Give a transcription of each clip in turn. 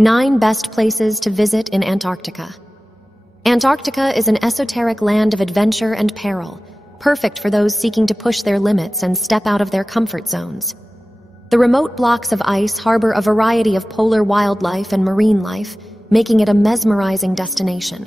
Nine best places to visit in Antarctica. Antarctica is an esoteric land of adventure and peril, perfect for those seeking to push their limits and step out of their comfort zones. The remote blocks of ice harbor a variety of polar wildlife and marine life, making it a mesmerizing destination.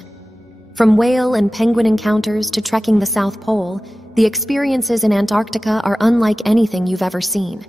From whale and penguin encounters to trekking the South Pole, the experiences in Antarctica are unlike anything you've ever seen.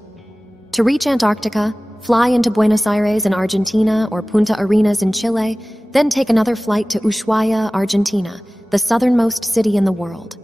To reach Antarctica, fly into Buenos Aires in Argentina or Punta Arenas in Chile, then take another flight to Ushuaia, Argentina, the southernmost city in the world.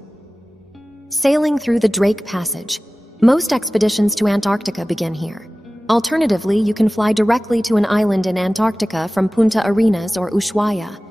Sailing through the Drake Passage. Most expeditions to Antarctica begin here. Alternatively, you can fly directly to an island in Antarctica from Punta Arenas or Ushuaia.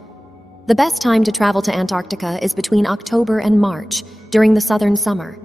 The best time to travel to Antarctica is between October and March, during the southern summer.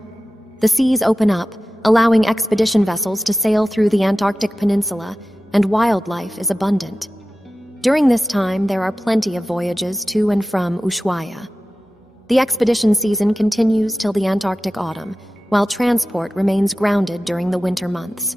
The seas open up, allowing expedition vessels to sail through the Antarctic Peninsula, and wildlife is abundant. During this time, there are plenty of voyages to and from Ushuaia. The expedition season continues till the Antarctic autumn, while transport remains grounded during the winter months.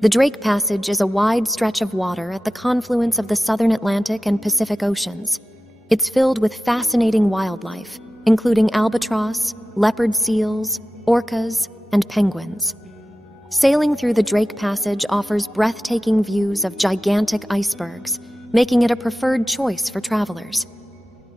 The Drake Passage is a wide stretch of water at the confluence of the southern Atlantic and Pacific Oceans. It's filled with fascinating wildlife, including albatross, leopard seals, orcas, and penguins. Sailing through the Drake Passage offers breathtaking views of gigantic icebergs, making it a preferred choice for travelers.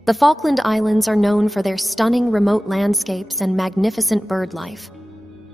The Falkland Islands are known for their stunning remote landscapes and magnificent bird life.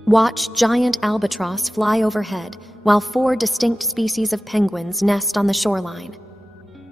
Watch giant albatross fly overhead while four distinct species of penguins nest on the shoreline.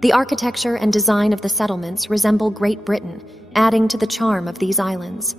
The architecture and design of the settlements resemble Great Britain, adding to the charm of these islands.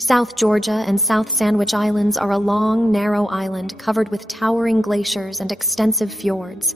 South Georgia and South Sandwich Islands are a long, narrow island covered with towering glaciers and extensive fjords.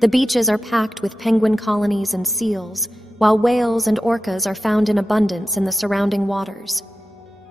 The beaches are packed with penguin colonies and seals, while whales and orcas are found in abundance in the surrounding waters.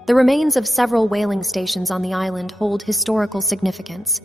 The remains of several whaling stations on the island hold historical significance.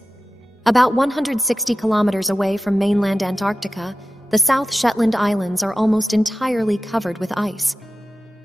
About 160 kilometers away from mainland Antarctica, the South Shetland Islands are almost entirely covered with ice.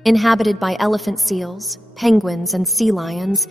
Inhabited by elephant seals, penguins, and sea lions,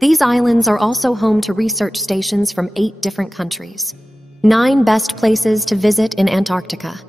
these islands are also home to research stations from eight different countries. Nine best places to visit in Antarctica.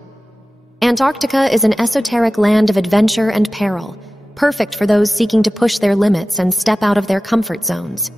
Antarctica is an esoteric land of adventure and peril, perfect for those seeking to push their limits and step out of their comfort zones.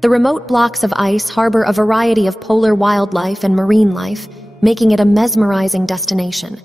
The remote blocks of ice harbor a variety of polar wildlife and marine life, making it a mesmerizing destination.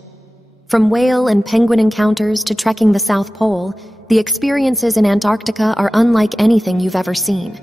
From whale and penguin encounters to trekking the South Pole, the experiences in Antarctica are unlike anything you've ever seen.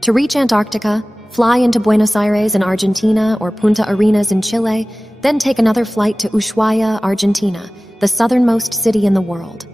To reach Antarctica, fly into Buenos Aires in Argentina or Punta Arenas in Chile, then take another flight to Ushuaia, Argentina, the southernmost city in the world.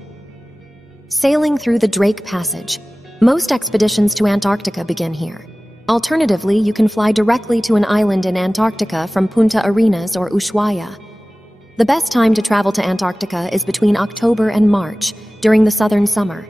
Sailing through the Drake Passage. Most expeditions to Antarctica begin here. Alternatively, you can fly directly to an island in Antarctica from Punta Arenas or Ushuaia. The best time to travel to Antarctica is between October and March, during the southern summer.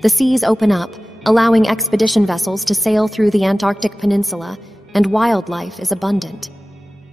The seas open up, allowing expedition vessels to sail through the Antarctic peninsula, and wildlife is abundant.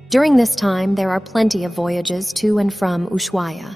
During this time, there are plenty of voyages to and from Ushuaia.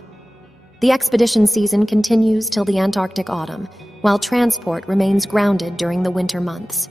The expedition season continues till the Antarctic autumn, while transport remains grounded during the winter months.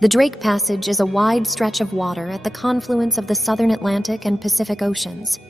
The Drake Passage is a wide stretch of water at the confluence of the southern Atlantic and Pacific Oceans.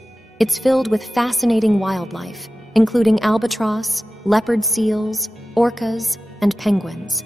It's filled with fascinating wildlife, including albatross, leopard seals, orcas, and penguins.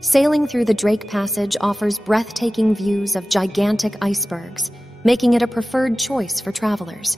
Sailing through the Drake Passage offers breathtaking views of gigantic icebergs, making it a preferred choice for travelers.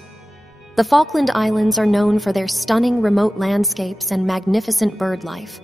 The Falkland Islands are known for their stunning remote landscapes and magnificent bird life.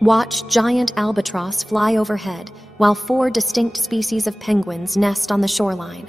Watch giant albatross fly overhead while four distinct species of penguins nest on the shoreline.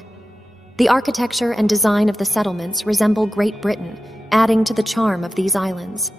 The architecture and design of the settlements resemble Great Britain, adding to the charm of these islands.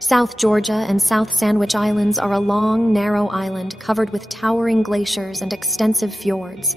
South Georgia and South Sandwich Islands are a long, narrow island covered with towering glaciers and extensive fjords.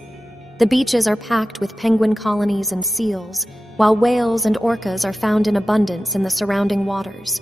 The beaches are packed with penguin colonies and seals, while whales and orcas are found in abundance in the surrounding waters.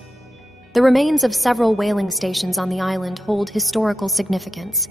The remains of several whaling stations on the island hold historical significance.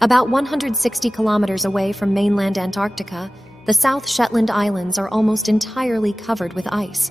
About 160 kilometers away from mainland Antarctica, the South Shetland Islands are almost entirely covered with ice.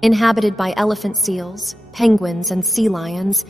Inhabited by elephant seals, penguins, and sea lions,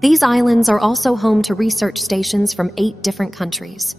these islands are also home to research stations from eight different countries.